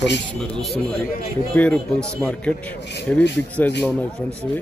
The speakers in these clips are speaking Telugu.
ఫ్రెండ్స్ మీరు చూస్తున్నది prepare bulls market. Heavy big సైజులో ఉన్నాయి ఫ్రెండ్స్ ఇవి.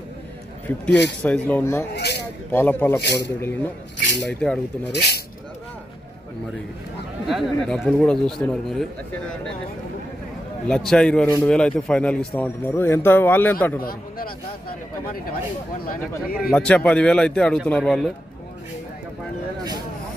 ఫిఫ్టీ ఎయిట్ సైజులో ఉన్న పాల పాల కోడదూడలను వీళ్ళు అయితే అడుగుతున్నారు. మరి డబ్బులు కూడా చూస్తున్నారు మరి. లక్ష ఇరవై రెండు వేలు అయితే ఫైనల్కి ఇస్తామంటున్నారు. ఎంత వాళ్ళు ఎంత అంటున్నారు? లక్ష పదివేలు అయితే అడుగుతున్నారు వాళ్ళు.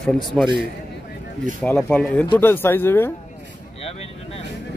ఫ్రెండ్స్ మరి ఈ పాల పాల ఎంత ఉంటుంది సైజు ఇవి?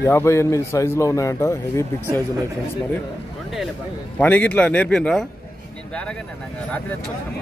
యాభై ఎనిమిది సైజులో ఉన్నాయంట. హెవీ బిగ్ సైజ్ ఉన్నాయి ఫ్రెండ్స్ మరి. పనికి ఇట్లా నేర్పినరా?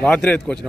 రాత్రి ఎత్తుకొచ్చిన?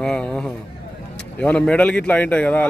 ఏమైనా మెడల్కి ఇట్లా అయింటాయి కదా?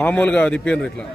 మామూలుగా తిప్పినరు ఇట్లా.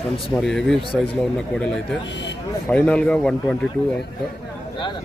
ఫ్రెండ్స్ మరి హెవీ సైజులో ఉన్న కోడలు అయితే ఫైనల్గా వన్ ట్వంటీ టూ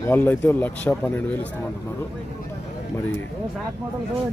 వాళ్ళు అయితే లక్ష పన్నెండు వేలు ఇస్తామంటున్నారు. మరి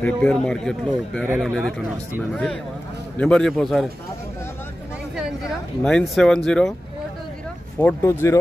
ప్రిపేర్ మార్కెట్లో బేరాలు అనేది ఇట్లా నడుస్తున్నాయి మరి. నెంబర్ చెప్పు zero. Nine seven zero. Four two zero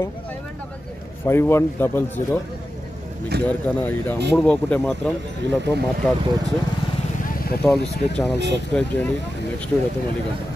five one double zero. మీకు ఎవరికైనా ఈడ అమ్ముడు పోకుంటే మాత్రం వీళ్ళతో మాట్లాడుకోవచ్చు. కొత్త వాళ్ళు చూస్తే ఛానల్ సబ్స్క్రైబ్ చేయండి. నెక్స్ట్ వీడియోతో మళ్ళీ కలుద్దాం.